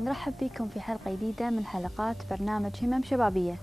نرحب فيكم في حلقة جديدة من حلقات برنامج همم شبابية.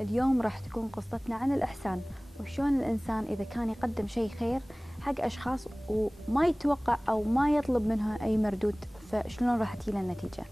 اليوم راح تكون قصتنا عن الإحسان وشلون الإنسان إذا كان يقدم شيء خير حق أشخاص وما يتوقع أو ما يطلب منها أي مردود فشلون راح تجيله النتيجة؟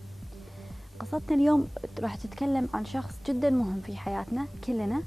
قصتنا اليوم راح تتكلم عن شخص جدا مهم في حياتنا كلنا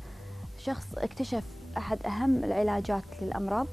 شخص اكتشف أحد أهم العلاجات للأمراض.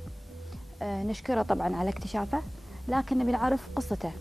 آه، نشكره طبعا على اكتشافه لكن نبي نعرف قصته.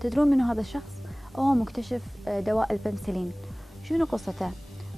تدرون من هذا الشخص؟ هو مكتشف آه، دواء البنسلين. شنو قصته؟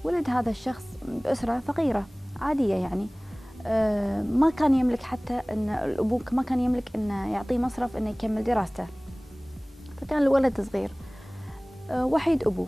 ولد هذا الشخص بأسرة فقيرة عادية يعني. آه، ما كان يملك حتى إن الابو ما كان يملك إنه يعطيه مصرف إنه يكمل دراسته. فكان الولد صغير. وحيد أبوه.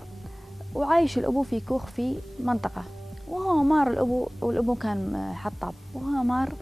وعايش الأبو في كوخ في منطقة. وهو مار الأبو والأبو كان حطاب. وهو مار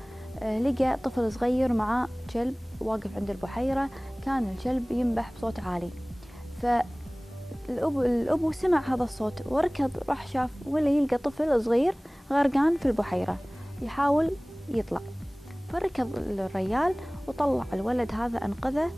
آه، لقى طفل صغير مع كلب واقف عند البحيرة. كان الكلب ينبح بصوت عالي. فالأبو الأبو سمع هذا الصوت وركض راح شاف ولا يلقى طفل صغير غرقان في البحيرة يحاول يطلع. فركض الريال وطلع الولد هذا أنقذه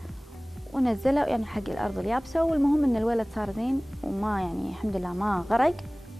ونزله يعني حق الأرض اليابسة والمهم أن الولد صار زين وما يعني الحمد لله ما غرق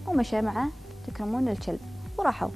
ومشى معه تكرمون الكلب وراحوا.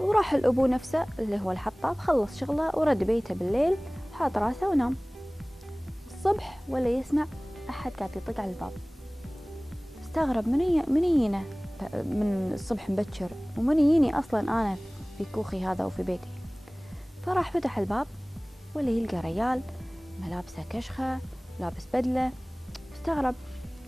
وراح الأبو نفسه اللي هو الحطاب خلص شغله ورد بيته بالليل حاط راسه ونام. الصبح ولا يسمع أحد قاعد يطق على الباب. استغرب من من يجينا من الصبح مبكر. ومن يجيني أصلا أنا في كوخي هذا وفي بيتي؟ فراح فتح الباب ولا يلقى ريال. ملابسه كشخة لابس بدلة. استغرب.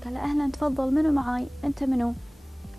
قال له أهلا تفضل منو معاي؟ أنت منو؟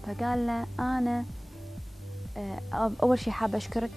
فقال له أنا آه، أول شي حابة أشكرك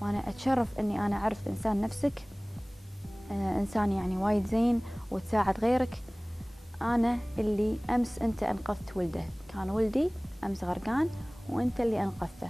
وأنا أتشرف أني أنا أعرف إنسان نفسك. آه، إنسان يعني وايد زين وتساعد غيرك. أنا اللي أمس أنت أنقذت ولده. كان ولدي أمس غرقان وأنت اللي أنقذته.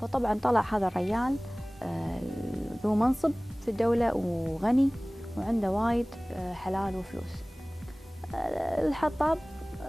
فطبعا طلع هذا الريال آه، ذو منصب في الدولة وغني وعنده وايد حلال وفلوس. الحطاب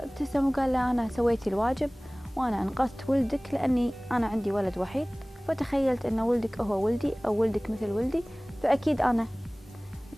ابتسم وقال له أنا سويت الواجب وأنا أنقذت ولدك لأني أنا عندي ولد وحيد. فتخيلت أن ولدك هو ولدي أو ولدك مثل ولدي فأكيد أنا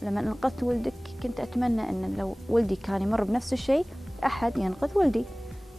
لما أنقذت ولدك كنت أتمنى أن لو ولدي كان يمر بنفس الشيء أحد ينقذ ولدي.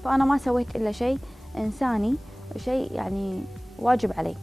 فأنا ما سويت إلا شيء إنساني شيء يعني واجب علي.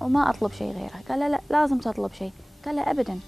وما أطلب شيء غيره. قال لا, لا لازم تطلب شيء. قال لا أبدا.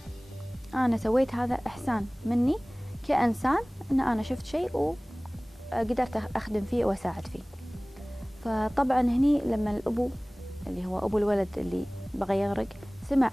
أنا سويت هذا إحسان مني كإنسان أن أنا شفت شيء وقدرت أخدم فيه وأساعد فيه. فطبعا هني لما الأبو اللي هو أبو الولد اللي بغى يغرق سمع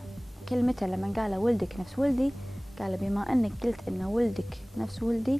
كلمته لما قال ولدك نفس ولدي قال بما أنك قلت أن ولدك نفس ولدي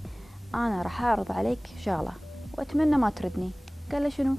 أنا راح أعرض عليك شغلة وأتمنى ما تردني. قال له شنو؟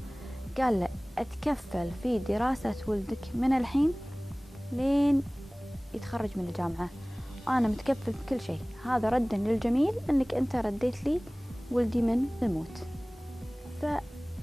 قال له أتكفل في دراسة ولدك من الحين لين يتخرج من الجامعة. أنا متكفل بكل شيء. هذا ردا للجميل أنك أنت رديت لي ولدي من الموت. ف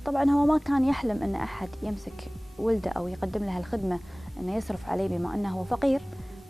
طبعا هو ما كان يحلم أن أحد يمسك ولده أو يقدم له الخدمة أنه يصرف عليه بما أنه هو فقير.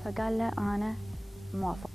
فقال له أنا موافق.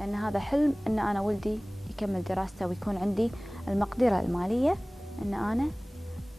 لأن هذا حلم أن أنا ولدي يكمل دراسته ويكون عندي المقدرة المالية أن أنا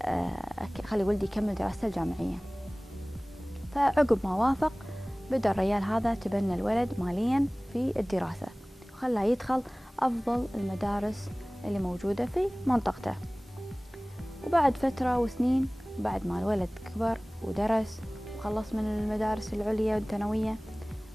آه، أخلي ولدي يكمل دراسته الجامعية. فعقب ما وافق بدأ الريال هذا تبنى الولد ماليا في الدراسة وخلاه يدخل أفضل المدارس اللي موجودة في منطقته. وبعد فترة وسنين بعد ما الولد كبر ودرس وخلص من المدارس العليا والثانوية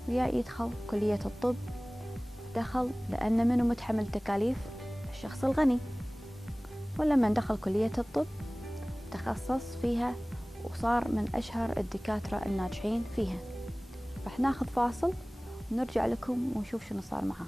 ويا يدخل كلية الطب دخل لأن منه متحمل تكاليف؟ الشخص الغني. ولما دخل كلية الطب تخصص فيها وصار من أشهر الدكاترة الناجحين فيها. راح ناخذ فاصل ونرجع لكم ونشوف شنو صار معاه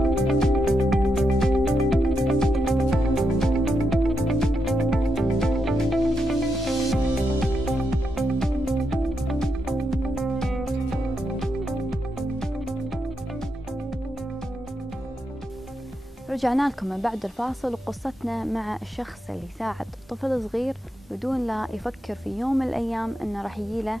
رجعنا لكم من بعد الفاصل وقصتنا مع الشخص اللي ساعد طفل صغير بدون لا يفكر في يوم من الأيام أنه راح يجيله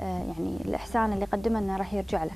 آه، يعني الإحسان اللي قدمه أنه راح يرجع له.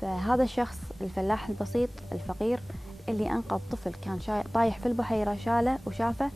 فهذا الشخص الفلاح البسيط الفقير اللي أنقذ طفل كان طايح في البحيرة شاله وشافه.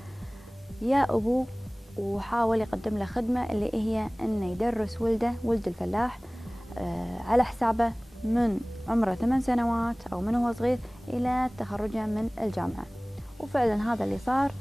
يا أبوه وحاول يقدم له خدمة اللي هي أنه يدرس ولده ولد الفلاح آه، على حسابه. من عمره ثمان سنوات أو من هو صغير إلى تخرجه من الجامعة. وفعلا هذا اللي صار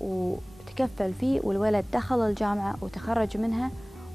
وتكفل فيه والولد دخل الجامعة وتخرج منها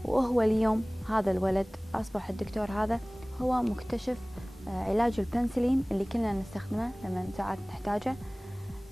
وهو اليوم هذا الولد أصبح الدكتور هذا هو مكتشف آه، علاج البنسلين اللي كلنا نستخدمه لما ساعات نحتاجه.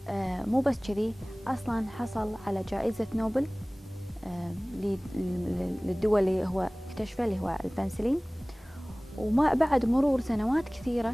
آه، مو بس كذي أصلا حصل على جائزة نوبل آه، للدول اللي هو اكتشفه اللي هو البنسلين. وما بعد مرور سنوات كثيرة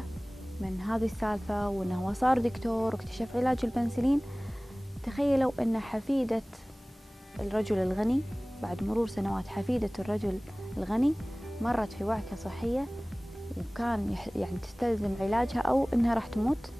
من هذه السالفة وأنه هو صار دكتور واكتشف علاج البنسلين تخيلوا أن حفيدة الرجل الغني بعد مرور سنوات حفيدة الرجل الغني مرت في وعكة صحية وكان يعني تستلزم علاجها أو أنها راح تموت.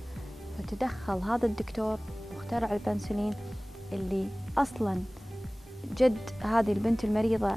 فتدخل هذا الدكتور واخترع البنسلين اللي أصلا جد هذه البنت المريضة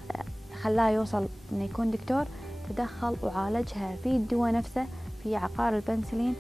خلاه يوصل أنه يكون دكتور. تدخل وعالجها في الدواء نفسه في عقار البنسلين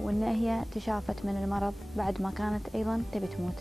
وأن هي تشافت من المرض بعد ما كانت أيضا تبي تموت.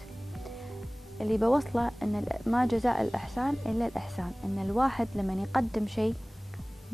اللي بوصله أن ما جزاء الإحسان إلا الإحسان أن الواحد لما يقدم شيء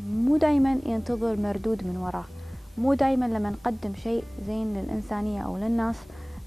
مو دايما ينتظر مردود من وراه. مو دايما لما نقدم شيء زين للإنسانية أو للناس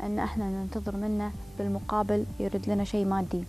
أن إحنا ننتظر منه بالمقابل يرد لنا شيء مادي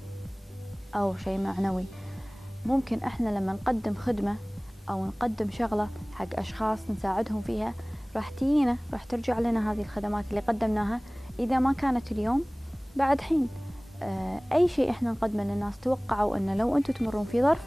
أو شيء معنوي. ممكن إحنا لما نقدم خدمة أو نقدم شغلة حق أشخاص نساعدهم فيها راح تجينا راح ترجع لنا هذه الخدمات اللي قدمناها. إذا ما كانت اليوم بعد حين. آه أي شيء إحنا نقدمه للناس توقعوا أن لو أنتم تمرون في ظرف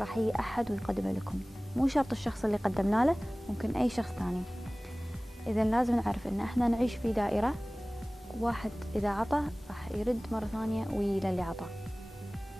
راح يجي أحد ويقدمه لكم. مو شرط الشخص اللي قدمنا له ممكن أي شخص ثاني. إذا لازم نعرف أن إحنا نعيش في دائرة واحد إذا عطى راح يرد مرة ثانية ويجي للي عطى.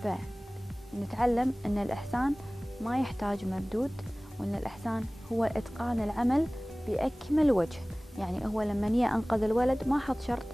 فنتعلم أن الإحسان ما يحتاج مردود وأن الإحسان هو إتقان العمل بأكمل وجه. يعني هو لما نية أنقذ الولد ما حط شرط.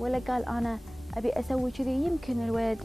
ولا قال أنا أبي أسوي كذي يمكن الولد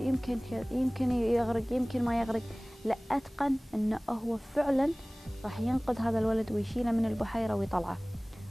يمكن يمكن يغرق يمكن ما يغرق. لا أتقن أنه هو فعلا راح ينقذ هذا الولد ويشيله من البحيرة ويطلعه.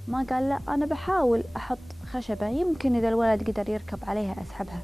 ما قال لا أنا بحاول أحط خشبة. يمكن إذا الولد قدر يركب عليها أسحبها.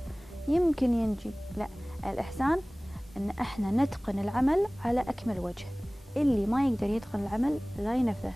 يمكن ينجي. لا الإحسان أن إحنا نتقن العمل على أكمل وجه. اللي ما يقدر يتقن العمل لا ينفذه.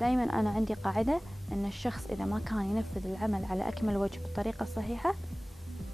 دائما أنا عندي قاعدة أن الشخص إذا ما كان ينفذ العمل على أكمل وجه بالطريقة الصحيحة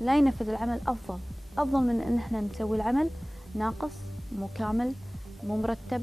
لا ينفذ العمل أفضل. أفضل من أن إحنا نسوي العمل ناقص مو كامل مو مرتب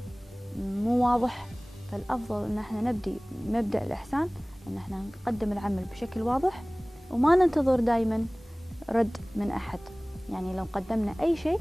مو واضح. فالأفضل أن إحنا نبدي مبدأ الإحسان أن إحنا نقدم العمل بشكل واضح وما ننتظر دائما رد من أحد. يعني لو قدمنا أي شيء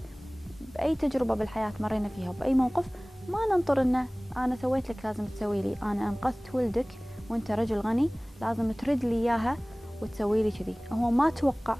بأي تجربة بالحياة مرينا فيها بأي موقف ما ننطر إنه أنا سويت لك لازم تسوي لي. أنا أنقذت ولدك وأنت رجل غني لازم ترد لي إياها وتسوي لي كذي. هو ما توقع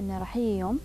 إنه راح يجي يوم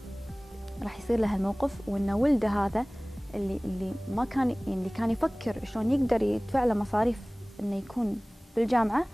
راح يصير له الموقف وإنه ولده هذا اللي اللي ما كان يعني اللي كان يفكر شلون يقدر يدفع له مصاريف إنه يكون بالجامعة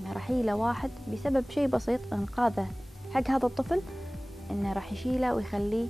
إنه راح يجي له واحد بسبب شيء بسيط إنقاذه. حق هذا الطفل إنه راح يشيله ويخليه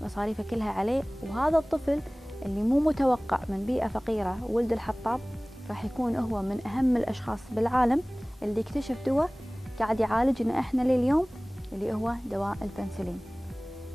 مصاريفه كلها عليه. وهذا الطفل اللي مو متوقع من بيئة فقيرة ولد الحطاب راح يكون هو من أهم الأشخاص بالعالم اللي اكتشف دواء قاعد يعالجنا إحنا لليوم اللي هو دواء البنسلين.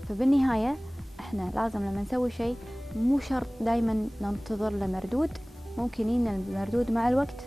فبالنهاية إحنا لازم لما نسوي شيء مو شرط دايما ننتظر له مردود ممكن ينا المردود مع الوقت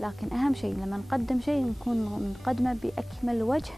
لكن أهم شيء لما نقدم شيء نكون نقدمه بأكمل وجه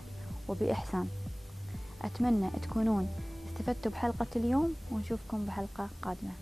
وبإحسان. أتمنى تكونون استفدتوا بحلقة اليوم ونشوفكم بحلقة قادمة.